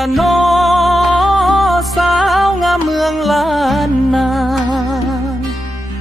ละนอสาวงามเมืองล้านนา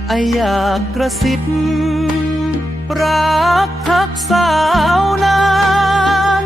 ไออยากกระสิบรักทักสาวนาน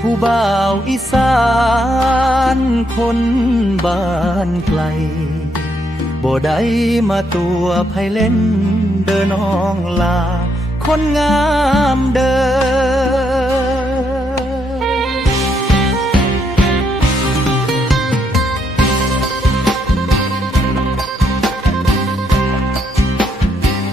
ผู้บ่าวอีสานคนบ้านไกลบ่ได้มาตัวไพเล่นเดินน้องลา คนงามเดิน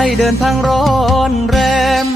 ไอเดินทางร้อนแรม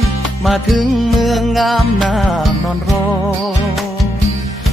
มาถึงเมืองงามนามนอนรอ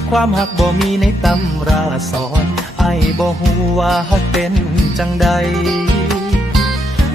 ความหักบ่มีในตำราสอน ไอบ่ฮู้ว่าหักเป็นจังใด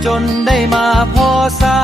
จนได้มาพอสา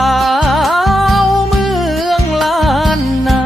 วเมืองล้านนา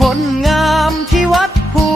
คนงามที่วัดภู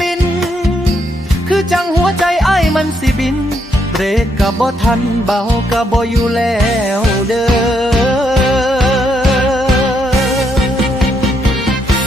มิน คือจังหัวใจไอ้มันสิบิน รกกับบ่ทันเบากับบ่อยู่แล้วเด้อ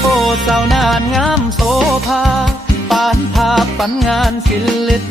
โอ้สาวนานงามโสภาปานภาพปันงานศิลป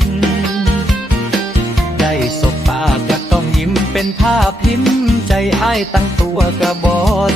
ได้สบปากก็ต้องยิ้มเป็นภาพพิมพ์ใจอ้ายตั้งตัวกับบ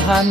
ทัน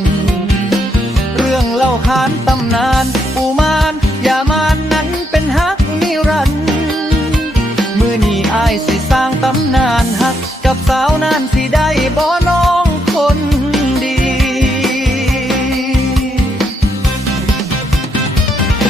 เรื่องเล่าขานตำนานปูมานอย่ามานนั้นเป็นฮักนิรันดร์ อ้ายสิสร้างตำนานฮัก กับสาวนั้นสิได้บ่น้องคนดี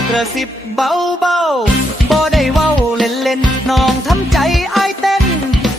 กระซิบเบาเบาบ่ได้เว้าเล่นเล่นน้องทำใจอายเต้น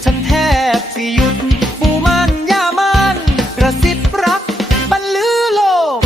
ฉันแทบสิหยุดปูมันย่ามันกระซิบรักบรรลือโลก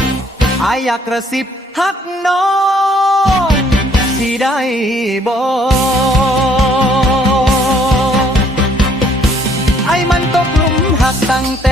อายอยากกระซิบฮักน้องสิได้บ่ ตั้งแต่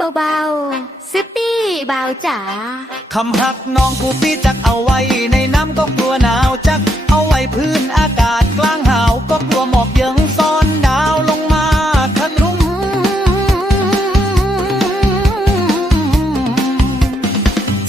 บเบาๆซิปปี้เบาจ๋าคำหักน้องกูพี่จักเอาไว้ ในน้ำก็กลัวหนาวจัก เอาไว้พื้นอากาศกลางหาวก็กลัวหมอกเยิงซ้อนดาวลงมาคันรุม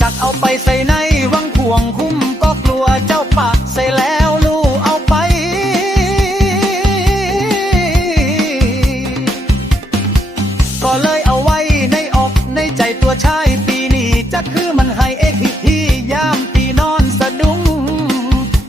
จักเอาไปใส่ในวังพวงคุ้มก็กลัวเจ้าปากใส่แล้ว ใชายปีนี้จะคือมันให้เอกที่ยามปีนอนสะดุ้ง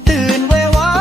ตื่นเววา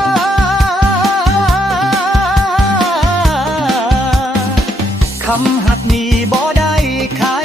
คำหักนี้บ่ได้ขาย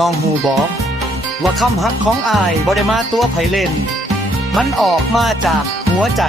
น้องหูบอกว่าคำฮักของอายบ่ได้มาตัวไผเล่น มันออกมาจากหัวใจ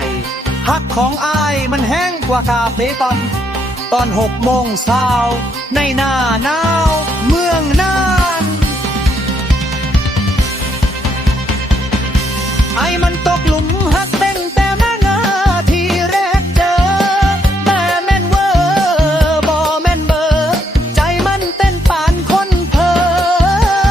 ฮักของอายมันแห้งกว่าคาเฟ่ตอน ตอนหกโมงเช้าในหน้าหนาว เมืองหน้า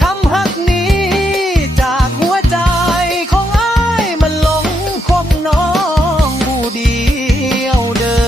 คำฮักนี้จากหัวใจของอ้ายมันหลงคมน้องผู้เดียวเด้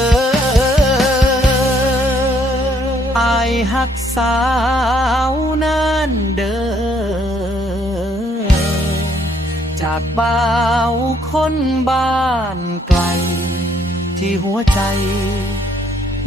ออายฮักสาวนั้นเด้อจากบ่าวคนบ้านไกล ที่หัวใจ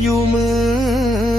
อยู่มือ